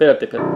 Espérate, espérate.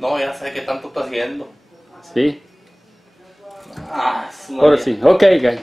No, ya sé qué tanto está haciendo. Sí. Ah, es una Ahora sí. Ok, guy.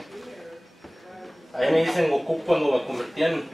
Ahí me dicen Goku cuando me convertí en.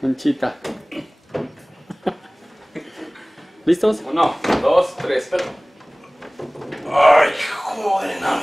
Manchita. ¿Listos? Uno, dos, tres, pero. Ay, joder, no,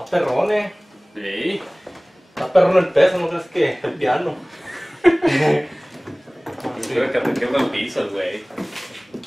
perrón, eh. Sí. Está perrón el peso, ¿no crees que el piano? Creo que te quebra el piso, el güey.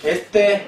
Este.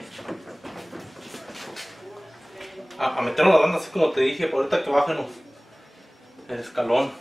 A, a meternos la banda así como te dije, por ahorita que bájenos el escalón.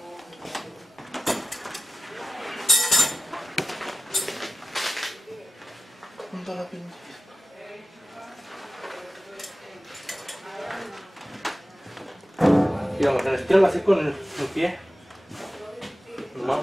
¿Dónde la pinche? Y vamos a estirarla así con el, el pie. No.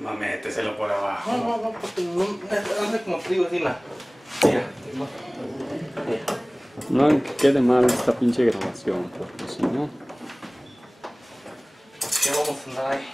No, méteselo por abajo. No, no, no, porque no, sé como te digo así, la. Mira. Mira. No quede mal esta pinche grabación, porque si no. ¿Qué vamos a andar ahí?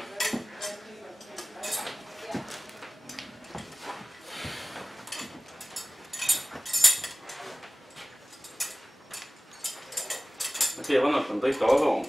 Que llevan con todo y todo.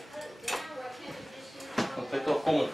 ¿Con todo cómo?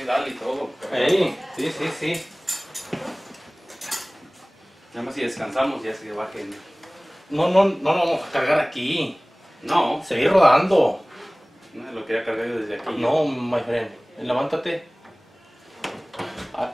Y dale y todo. Ey, sí, sí, sí. Nada más si descansamos ya se bajen. No, no, no lo vamos a cargar aquí. No, Seguir rodando. no lo quería cargar yo desde aquí. No, my friend. Levántate. Ah,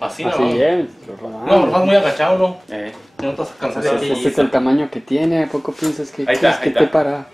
Así, Así no. es. No, vas muy agachado, ¿no? Eh, No te vas a cansar de Ese, ese es el tamaño que tiene. ¿A poco piensas que Ahí está, que te está. para?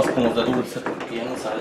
Con los de dulce porque ya no sale.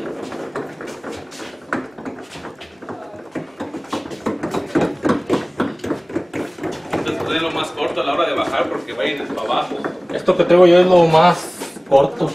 entonces lo más corto a la hora de bajar porque va a ir para abajo. Esto que traigo yo es lo más corto.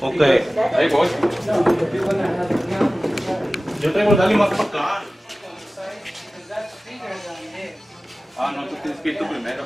Ok. Ahí voy. Yo traigo el Dali más para acá. Ah, no, tú tienes que ir tú primero.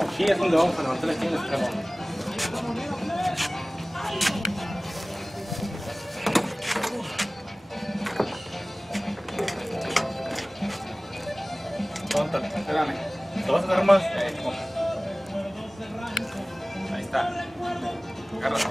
Aquí es donde vamos a levantar aquí en el escalón. Espérame. ¿Te vas a agarrar más? Ahí está. Agárralo.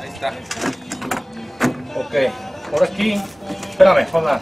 Ahí está. Ok. Por aquí. Espérame, hola.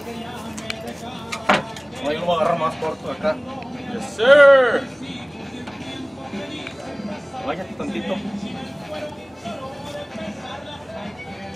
No, yo lo voy a agarrar más corto de acá. Yes, sir. Váyate tantito.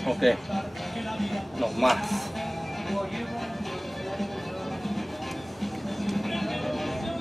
Ok. No más.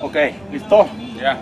Ok, listo. Ya.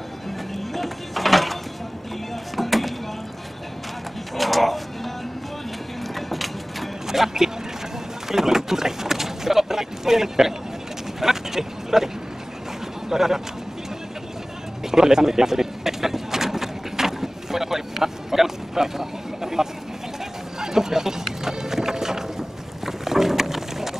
Después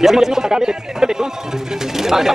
ya no, ya no, acá, vete, vete tú. Ya.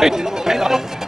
Ven. Y si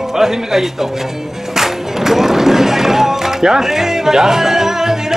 Ahora sí mi gallito. ¿Ya? Ya.